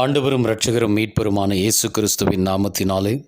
ஆண்டவரும் இரட்சகரும் மீட்பெருமான இயேசு கிறிஸ்துவின் நாமத்தினாலே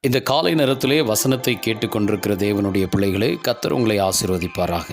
இந்த காலை நேரத்திலே வசனத்தை கேட்டுக்கொண்டிருக்கிற தேவனுடைய பிள்ளைகளே கத்தர் உங்களை ஆசீர்வதிப்பாராக.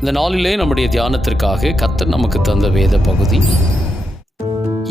இந்த நாளிலே நம்முடைய தியானத்திற்காக கத்தர் நமக்கு தந்த வேத பகுதி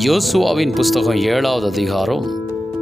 யோசுவாவின் புஸ்தகம் ஏழாவது அதிகாரம்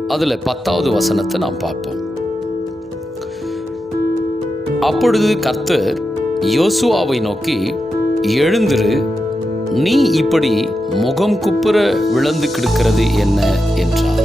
அதில் பத்தாவது வசனத்தை நாம் பார்ப்போம். அப்பொழுது கர்த்தர் யோசுவாவை நோக்கி எழுந்திரு நீ இப்படி முகம் குப்புற விழுந்து கிடக்கிறது என்ன என்றார்.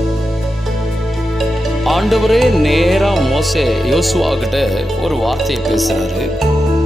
ஆண்டவரே நேரா மோசே யோசுவா கிட்ட ஒரு வார்த்தையை பேசுறாரு.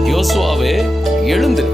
யோசுவாவே எழுந்து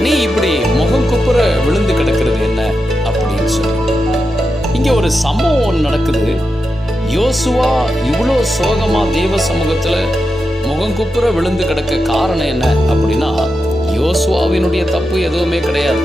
நீ இப்படி முகம் குப்புற விழுந்து கிடக்கிறது என்ன அப்படின்னு சொல்லி. இங்க ஒரு சம்பவம் ஒன்று நடக்குது. யோசுவா இவ்வளோ சோகமா தேவ சமூகத்துல முகம் குப்புற விழுந்து கிடக்க காரணம் என்ன அப்படின்னா தப்பு எதுவுமே கிடையாது.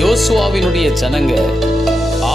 யோசுவாவினுடைய ஜனங்க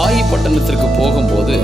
ஆயி பட்டணத்திற்கு போகும்போது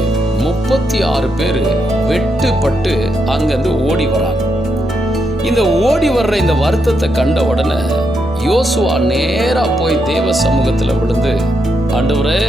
முப்பத்தி ஆறு பேர் வெட்டுப்பட்டு அங்கிருந்து ஓடி வராங்க. இந்த ஓடி வர்ற இந்த வருத்தத்தை கண்ட உடனே யோசுவா நேரா போய் தேவ சமூகத்துல விழுந்து ஆண்டவரே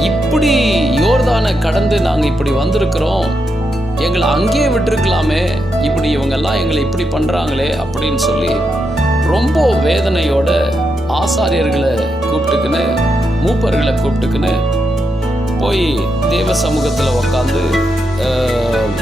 இப்படி யோர்தானை கடந்து நாங்க இப்படி வந்திருக்கிறோம். எங்களை அங்கேயே விட்டுருக்கலாமே. இப்படி இவங்கெல்லாம் எங்களை இப்படி பண்றாங்களே அப்படின்னு சொல்லி ரொம்ப வேதனையோட ஆசாரியர்களை கூப்பிட்டுக்குன்னு மூப்பர்களை கூப்பிட்டுக்குன்னு போய் தேவ சமூகத்தில் உக்காந்து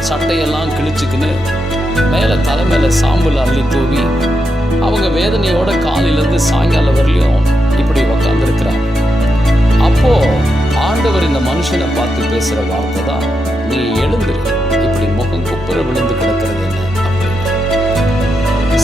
சட்டையெல்லாம் கிழிச்சுக்கின்னு மேலே தலை மேலே சாம்பல் அள்ளி தூவி அவங்க வேதனையோட காலையிலேருந்து சாயங்காலம் வரலையும் இப்படி உக்காந்துருக்கிறாங்க. அப்போது ஆண்டவர் இந்த மனுஷனை பார்த்து பேசுகிற வார்த்தை தான் நீ எழுந்துரு. இப்படி முகம் குப்புற விழுந்து கிடக்கிறது.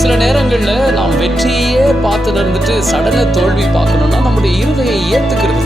சில நேரங்களில் நாம் வெற்றியே பார்த்துட்டு இருந்துட்டு சடன தோல்வி பார்க்கணும்னா நம்முடைய இருதயம் ஏத்துக்கிறது.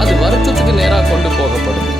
அது வருத்தத்துக்கு நேராக கொண்டு போகப்படுது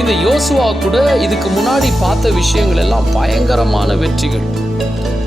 இந்த யோசுவா கூட இதுக்கு முன்னாடி பார்த்த விஷயங்கள் எல்லாம் பயங்கரமான வெற்றிகள்.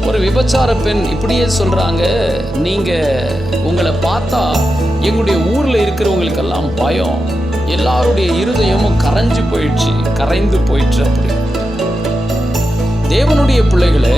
ஒரு விபச்சார பெண் இப்படியே சொல்கிறாங்க நீங்கள் உங்களை பார்த்தா எங்களுடைய ஊரில் இருக்கிறவங்களுக்கெல்லாம் பயம். எல்லாருடைய இருதயமும் கரைஞ்சு போயிடுச்சு கரைந்து போயிடுச்சு அப்படி. தேவனுடைய பிள்ளைகளை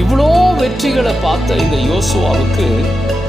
இவ்வளோ வெற்றிகளை பார்த்த இந்த யோசுவாவுக்கு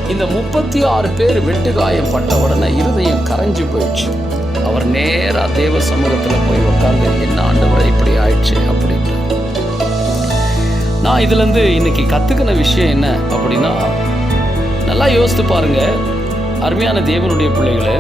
இந்த முப்பத்தி ஆறு பேர் வெட்டுகாயம் பட்ட உடனே இருதயம் கரைஞ்சு போயிடுச்சு. அவர் நேராக தேவ சமூகத்தில் போய் உட்காந்து என்ன ஆண்டவரை இப்படி ஆயிடுச்சு? அப்படின்ட்டு. நான் இதுலேருந்து இன்னைக்கு கற்றுக்கின விஷயம் என்ன அப்படின்னா நல்லா யோசித்து பாருங்க அருமையான தேவனுடைய பிள்ளைகளை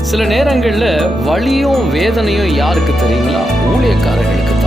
சில நேரங்களில் வலியும் வேதனையும் யாருக்கு தெரியுங்களா? ஊழியக்காரர்களுக்கு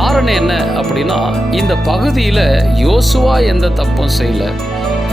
காரணம் என்ன அப்படின்னா இந்த பகுதியில் யோசுவா எந்த தப்பும் செய்யல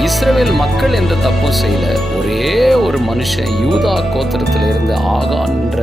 இஸ்ரேல் மக்கள் எந்த தப்பும் செய்யல. ஒரே ஒரு மனுஷன் யூதா கோத்திரத்தில் இருந்து ஆகான்ற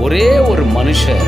ஒரே ஒரு மனுஷன்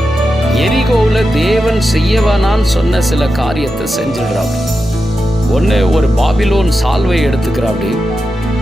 எரிகோவில் தேவன் செய்யவானான்னு சொன்ன சில காரியத்தை செஞ்சிடுறாப்படி ஒன்று ஒரு பாபிலோன் சால்வை எடுத்துக்கிறாப்படி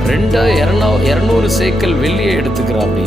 ரெண்டு இரநூ இரநூறு சேக்கல் வெள்ளியை எடுத்துக்கிறாப்படி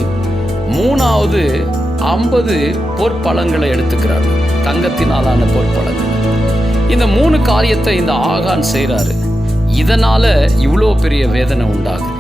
மூணாவது ஐம்பது பொற்பழங்களை எடுத்துக்கிறார். தங்கத்தினாலான பொற்பழங்கள் இந்த மூணு காரியத்தை இந்த ஆகான் செய்கிறாரு இதனால இவ்வளோ பெரிய வேதனை உண்டாகுது.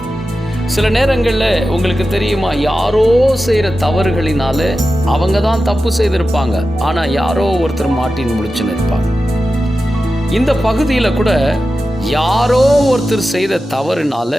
சில நேரங்களில் உங்களுக்கு தெரியுமா யாரோ செய்கிற தவறுகளினால அவங்க தான் தப்பு செய்திருப்பாங்க. ஆனால் யாரோ ஒருத்தர் மாட்டின் முடிச்சுன்னு இருப்பாங்க. இந்த பகுதியில் கூட யாரோ ஒருத்தர் செய்த தவறுனால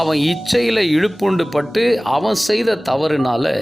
அவன் இச்சையில் இழுப்புண்டு பட்டு அவன் செய்த தவறுனால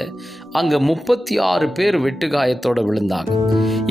அங்கே முப்பத்தி ஆறு பேர் வெட்டுகாயத்தோட விழுந்தாங்க.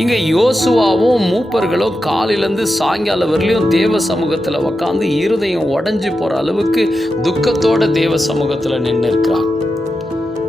இங்கே யோசுவாவும் மூப்பர்களும் காலையிலேருந்து சாயங்காலம் வரலையும் தேவ சமூகத்தில் உக்காந்து இருதயம் உடஞ்சி போகிற அளவுக்கு துக்கத்தோட தேவ சமூகத்தில் நின்று இருக்கிறாங்க.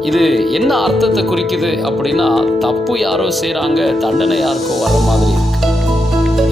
இது என்ன அர்த்தத்தை குறிக்குது அப்படின்னா தப்பு யாரோ செய்கிறாங்க தண்டனை யாருக்கோ வர மாதிரி இருக்கு.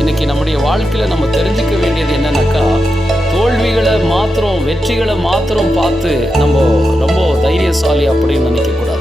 இன்னைக்கு நம்முடைய வாழ்க்கையில் நம்ம தெரிஞ்சுக்க வேண்டியது என்னன்னாக்கா தோல்விகளை மாத்திரம் வெற்றிகளை மாத்திரம் பார்த்து நம்ம ரொம்ப தைரியசாலி அப்படின்னு நினைக்கக்கூடாது.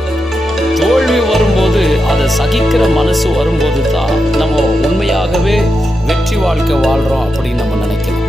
தோல்வி வரும்போது அதை சகிக்கிற மனசு வரும்போது தான் நம்ம உண்மையாகவே வெற்றி வாழ்க்கை வாழ்கிறோம் அப்படின்னு நம்ம நினைக்கிறோம்.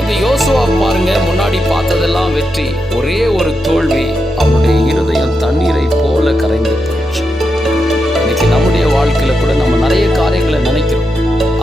இந்த யோசுவா பாருங்க முன்னாடி பார்த்ததெல்லாம் வெற்றி. ஒரே ஒரு தோல்வி அவருடைய இருதயம் தண்ணீரை போல கரைந்து போயிடுச்சு. இன்னைக்கு நம்முடைய வாழ்க்கையில் கூட நம்ம நிறைய காரியங்களை நினைக்கிறோம்.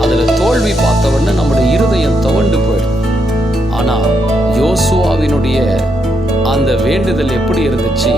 அதில் தோல்வி பார்த்த உடனே நம்முடைய இருதயம் துவண்டு போயிடும். ஆனால் யோசுவாவினுடைய அந்த வேண்டுதல் எப்படி இருந்துச்சு?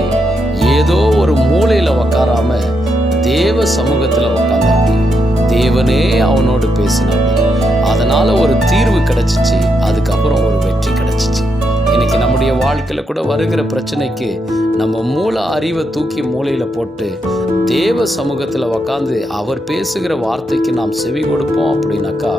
ஏதோ ஒரு மூலையில் உக்காராம தேவ சமூகத்தில் உக்காந்தாப்படி தேவனே அவனோடு பேசினாப்படி அதனால் ஒரு தீர்வு கிடச்சிச்சு அதுக்கப்புறம் ஒரு வெற்றி கிடச்சிச்சு. இன்னைக்கு நம்முடைய வாழ்க்கையில் கூட வருகிற பிரச்சனைக்கு நம்ம மூல அறிவை தூக்கி மூலையில் போட்டு தேவ சமூகத்தில் உக்காந்து அவர் பேசுகிற வார்த்தைக்கு நாம் செவி கொடுப்போம் அப்படின்னாக்கா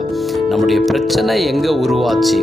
நம்முடைய பிரச்சனை எங்கே உருவாச்சு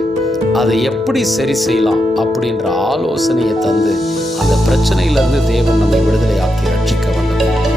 அதை எப்படி சரி செய்யலாம் அப்படின்ற ஆலோசனையை தந்து அந்த பிரச்சனையிலிருந்து தேவன் நம்மை விடுதலை ஆக்கி ரட்சிக்க வந்தவராக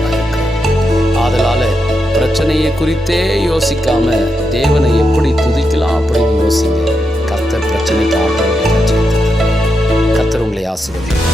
ஆதலால பிரச்சனையை குறித்தே யோசிக்காம தேவனை எப்படி துதிக்கலாம் அப்படின்னு யோசிங்க. கர்த்தர் பிரச்சனைக்கு ஆற்றல் possibility.